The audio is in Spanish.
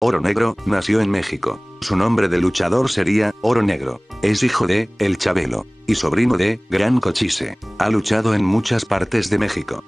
Oro Negro, nació en México. Su nombre de luchador sería, Oro Negro. Es hijo de, El Chabelo. Y sobrino de, Gran Cochise. Ha luchado en muchas partes de México.